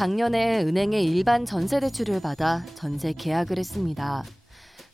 작년에 은행에 일반 전세 대출을 받아 전세 계약을 했습니다.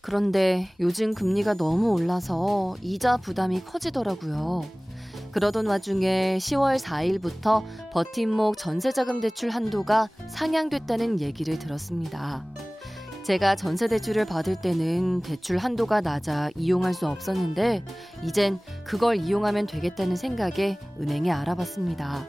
그런데 요즘 금리가 너무 올라서 이자 부담이 커지더라고요. 그러던 와중에 10월 4일부터 버팀목 전세자금 대출 한도가 상향됐다는 얘기를 들었습니다. 제가 전세 대출을 받을 때는 대출 한도가 낮아 이용할 수 없었는데 이젠 그걸 이용하면 되겠다는 생각에 은행에 알아봤습니다.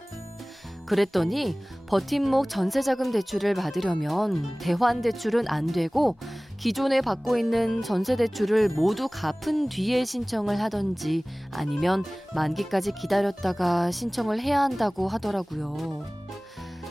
그랬더니 버팀목 전세자금 대출을 받으려면 대환 대출은 안 되고 기존에 받고 있는 전세 대출을 모두 갚은 뒤에 신청을 하던지 아니면 만기까지 기다렸다가 신청을 해야 한다고 하더라고요.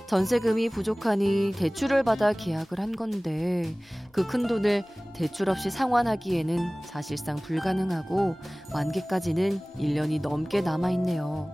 전세금이 부족하니 대출을 받아 계약을 한 건데 그 큰 돈을 대출 없이 상환하기에는 사실상 불가능하고 만기까지는 1년이 넘게 남아 있네요.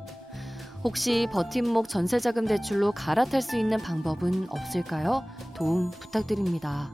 혹시 버팀목 전세자금 대출로 갈아탈 수 있는 방법은 없을까요? 도움 부탁드립니다.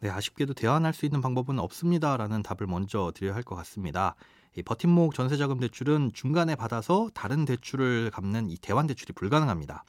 네, 아쉽게도 대안할 수 있는 방법은 없습니다라는 답을 먼저 드려야 할 것 같습니다. 이 버팀목 전세자금 대출은 중간에 받아서 다른 대출을 갚는 이 대환 대출이 불가능합니다.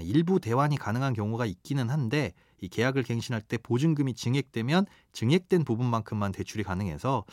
일부 대환이 가능한 경우가 있기는 한데 이 계약을 갱신할 때 보증금이 증액되면 증액된 부분만큼만 대출이 가능해서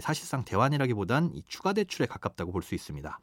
사실상 대환이라기보단 이 추가 대출에 가깝다고 볼 수 있습니다.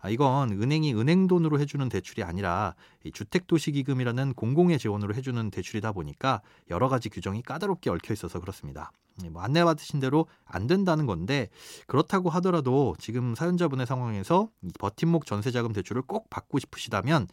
아, 이건 은행이 은행 돈으로 해주는 대출이 아니라 주택도시기금이라는 공공의 재원으로 해주는 대출이다 보니까 여러 가지 규정이 까다롭게 얽혀 있어서 그렇습니다. 뭐 안내받으신 대로 안 된다는 건데 그렇다고 하더라도 지금 사연자분의 상황에서 버팀목 전세자금 대출을 꼭 받고 싶으시다면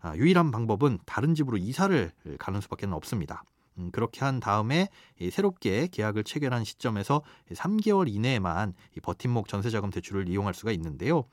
아, 유일한 방법은 다른 집으로 이사를 가는 수밖에 없습니다. 음, 그렇게 한 다음에 새롭게 계약을 체결한 시점에서 3개월 이내에만 버팀목 전세자금 대출을 이용할 수가 있는데요.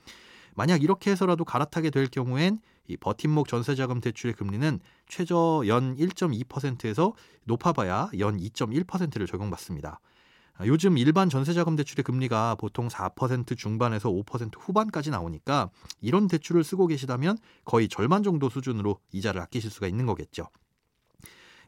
만약 이렇게 해서라도 갈아타게 될 경우엔 이 버팀목 전세자금 대출의 금리는 최저 연 1.2%에서 높아봐야 연 2.1%를 적용받습니다. 아, 요즘 일반 전세자금 대출의 금리가 보통 4% 중반에서 5% 후반까지 나오니까 이런 대출을 쓰고 계시다면 거의 절반 정도 수준으로 이자를 아끼실 수가 있는 거겠죠.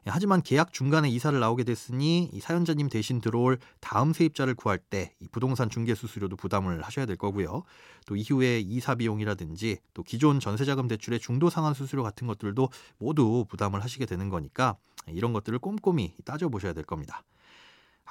예, 하지만 계약 중간에 이사를 나오게 됐으니 이 사연자님 대신 들어올 다음 세입자를 구할 때이 부동산 중개 수수료도 부담을 하셔야 될 거고요. 또 이후에 이사 비용이라든지 또 기존 전세자금 대출의 중도 상환 수수료 같은 것들도 모두 부담을 하시게 되는 거니까 이런 것들을 꼼꼼히 따져 보셔야 될 겁니다.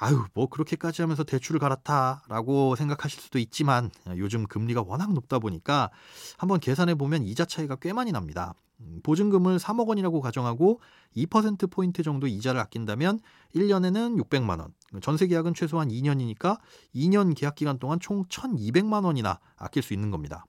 아유, 뭐 그렇게까지 하면서 대출을 갈았다라고 생각하실 수도 있지만 요즘 금리가 워낙 높다 보니까 한번 계산해 보면 이자 차이가 꽤 많이 납니다. 음, 보증금을 3억 원이라고 가정하고 2%포인트 정도 이자를 아낀다면 1년에는 600만 원, 전세 계약은 최소한 2년이니까 2년 계약 기간 동안 총 1,200만 원이나 아낄 수 있는 겁니다.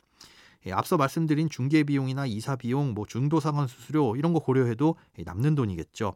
예, 앞서 말씀드린 중개 비용이나 이사 비용, 뭐 중도 상환 수수료 이런 거 고려해도 남는 돈이겠죠.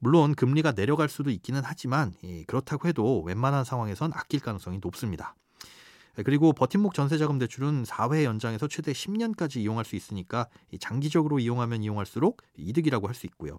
물론 금리가 내려갈 수도 있기는 하지만 예, 그렇다고 해도 웬만한 상황에선 아낄 가능성이 높습니다. 예, 그리고 버팀목 전세자금 대출은 4회 연장해서 최대 10년까지 이용할 수 있으니까 장기적으로 이용하면 이용할수록 이득이라고 할 수 있고요.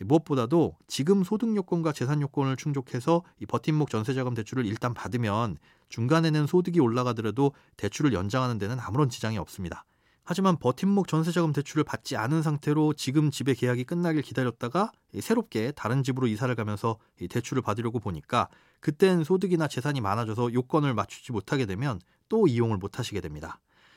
예, 무엇보다도 지금 소득 요건과 재산 요건을 충족해서 이 버팀목 전세자금 대출을 일단 받으면 중간에는 소득이 올라가더라도 대출을 연장하는 데는 아무런 지장이 없습니다. 하지만 버팀목 전세자금 대출을 받지 않은 상태로 지금 집의 계약이 끝나길 기다렸다가 새롭게 다른 집으로 이사를 가면서 대출을 받으려고 보니까 그땐 소득이나 재산이 많아져서 요건을 맞추지 못하게 되면 또 이용을 못 하시게 됩니다.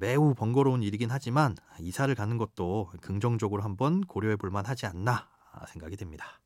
매우 번거로운 일이긴 하지만 이사를 가는 것도 긍정적으로 한번 고려해 볼 만 하지 않나 생각이 됩니다.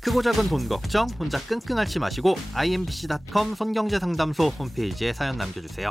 크고 작은 돈 걱정 혼자 끙끙 앓지 마시고 imbc.com 손경제상담소 홈페이지에 사연 남겨주세요.